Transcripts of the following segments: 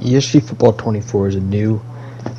ESG Football 24 is a new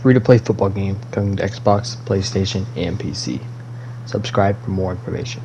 free-to-play football game coming to Xbox, PlayStation, and PC. Subscribe for more information.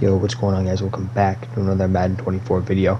Yo, what's going on guys? Welcome back to another Madden 24 video.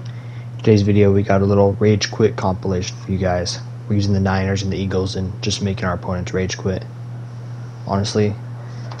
today's video we got a little rage quit compilation for you guys. We're using the Niners and the Eagles and just making our opponents rage quit. Honestly,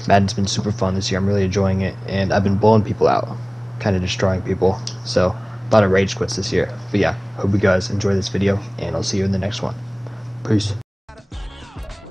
Madden's been super fun this year. I'm really enjoying it and I've been blowing people out, kind of destroying people. So a lot of rage quits this year. But yeah, hope you guys enjoy this video, and I'll see you in the next one. Peace.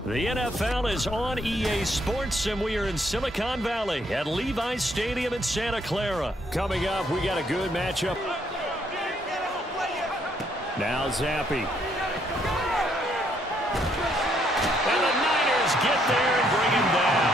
The NFL is on EA Sports, and we are in Silicon Valley at Levi's Stadium in Santa Clara. Coming up, we got a good matchup. Now Zappe. And the Niners get there and bring him down.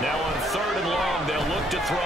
Now on third and long, they'll look to throw.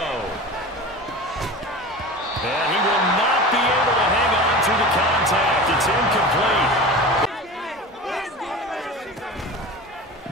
And he will not be able to hang on through the contact. It's incomplete.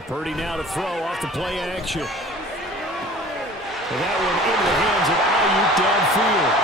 Purdy now to throw off the play action. And that one into the hands of Aiyuk downfield.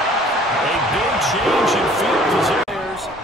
A big change in field position.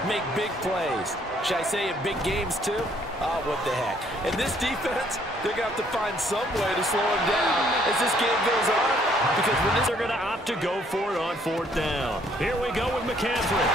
Make big plays. Should I say in big games too? Oh, what the heck. And this defense, they're going to have to find some way to slow him down as this game goes on. Because when this, they're going to opt to go for it on fourth down. Here we go with McCaffrey.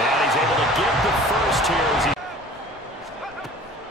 And he's able to get the first here he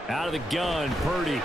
out of the gun, Purdy.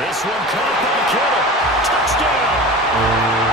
This one caught by Kittle. Touchdown!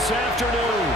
This afternoon.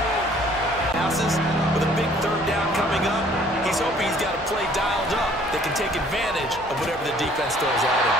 With a big third down coming up. He's hoping he's got a play dialed up that can take advantage of whatever the defense throws at him.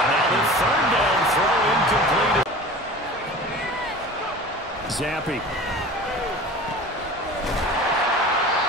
And now the third down throw incomplete. Zappe.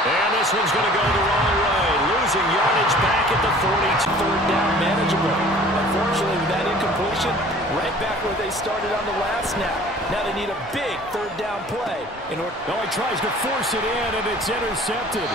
And this one's going to go the wrong way. Losing yardage back at the 42. Third down manageable. Unfortunately, with that incompletion, right back where they started on the last snap. Now they need a big third down play. In order oh, he tries to force it in, and it's intercepted.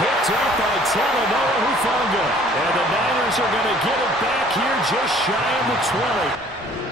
Picked up by Talanoa Hufanga. And the Niners are going to get it back here just shy of the 20.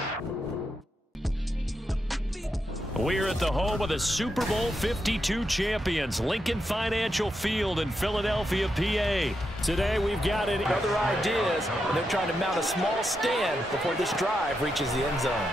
We're at the home of the Super Bowl 52 champions, Lincoln Financial Field in Philadelphia, PA. Today we've got it. Other ideas, and they're trying to mount a small stand before this drive reaches the end zone.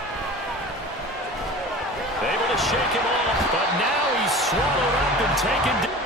Able to shake him off, but now he's swallowed up and taken down.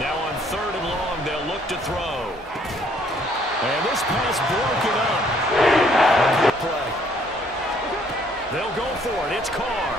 Now on third and long, they'll look to throw. And this pass broken up. Play. They'll go for it. It's Carr.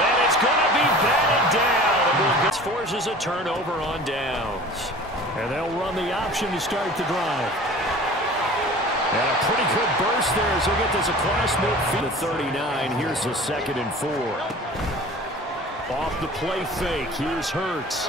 And it's going to be batted down. This forces a turnover on downs. And they'll run the option to start the drive. And a pretty good burst there as they get this across midfield. To 39, here's the second and four. Off the play fake, here's Hurts.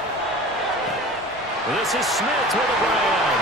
This is Smith with a ground.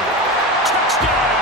Touchdown!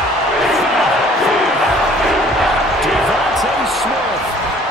DeVonta Smith,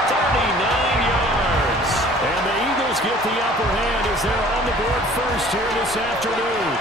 39 yards. And the Eagles get the upper hand as they're on the board first here this afternoon.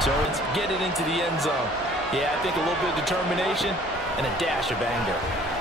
So let's get it into the end zone. Yeah, I think a little bit of determination and a dash of anger.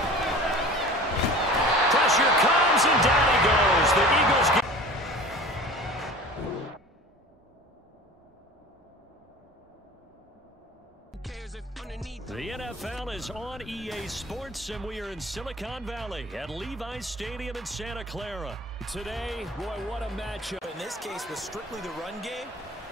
The NFL is on EA Sports, and we are in Silicon Valley at Levi's Stadium in Santa Clara. Today, boy, what a matchup. In this case, with strictly the run game,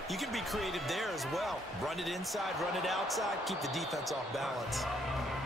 you can be creative there as well. Run it inside, run it outside, keep the defense off balance.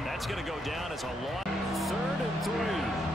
That's going to go down as a long third and three.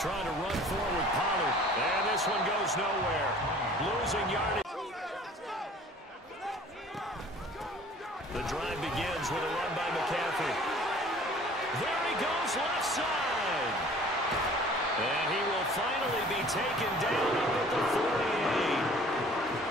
Trying to run forward, Pollard. And this one goes nowhere. Losing yardage. The drive begins with a run by McCaffrey. There he goes left side. And he will finally be taken down at the 48.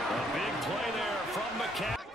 A big play there from McCaffrey.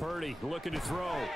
Purdy looking to throw. Able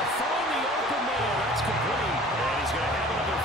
to find the open man. That's complete. And he's going to have another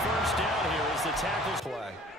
tackles. Play.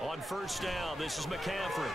On first down, this is McCaffrey.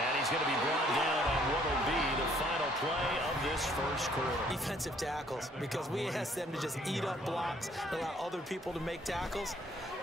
And he's going to be brought down on what will be the final play of this first quarter. Defensive tackles, because we ask them to just eat up blocks, and allow other people to make tackles.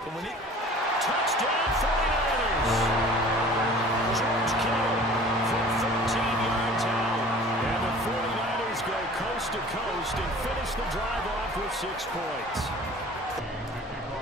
But when he... Touchdown 49ers! George Kittle from 13 yards out. And the 49ers go coast to coast and finish the drive off with six points.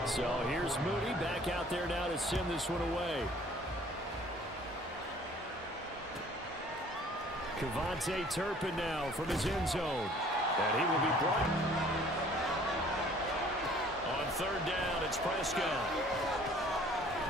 So here's Moody back out there now to send this one away. KaVontae Turpin now from his end zone. And he will be brought. On third down, it's Prescott.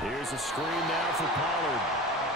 Here's a screen now for Pollard.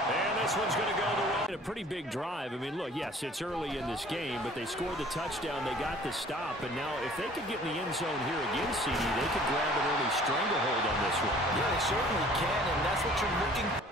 And this one's going to go the way. A pretty big drive. I mean, look, yes, it's early in this game, but they scored the touchdown. They got the stop. And now if they could get in the end zone here again, CD, they could grab an early stranglehold on this one. Yeah, they certainly can, and that's what you're looking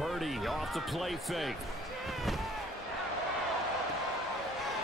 Purdy off the play fake.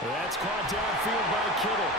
That's caught downfield by Kittle.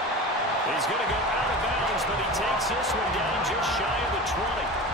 He's going to go out of bounds, but he takes this one down just shy of the 20.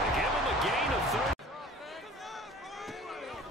They give him a gain of 30.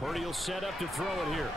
Purdy will set up to throw it here.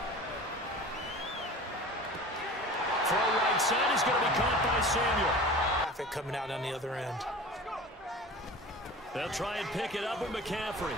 Throw right side is going to be caught by Samuel. traffic coming out on the other end. They'll try and pick it up with McCaffrey.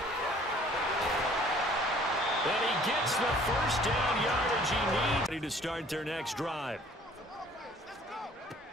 And he gets the first down yardage he needs. Ready to start their next drive.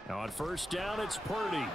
Now on first down, it's Purdy.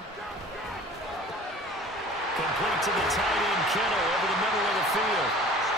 Complete to the tight end, Kittle, over the middle of the field.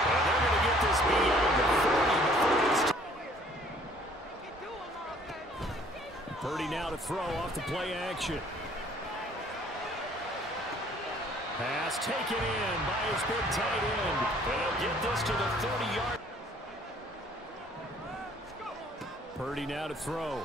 And they're going to get this beyond the 40 Purdy now to throw off the play action. Pass taken in by his big tight end. And he'll get this to the 30-yard. Purdy now to throw.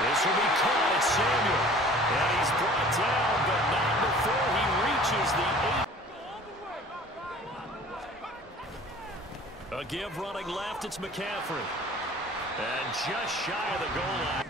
This will be caught Samuel. And he's brought down, but not before he reaches the eight. A give running left, it's McCaffrey. And just shy of the goal line.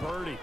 Purdy.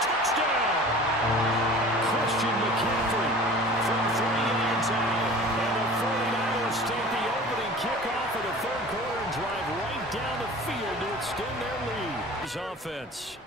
Touchdown. Christian McCaffrey from three yards out. And the 49ers take the opening kickoff of the third quarter and drive right down the field to extend their lead. His offense.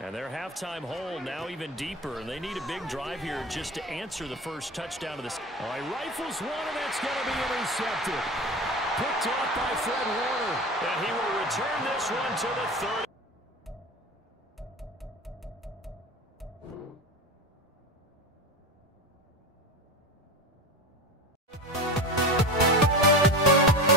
And their halftime hole now even deeper, and they need a big drive here just to answer the first touchdown of this. All right, rifles one, and that's going to be intercepted. Picked off by Fred Warner, and he will return this one to the 30.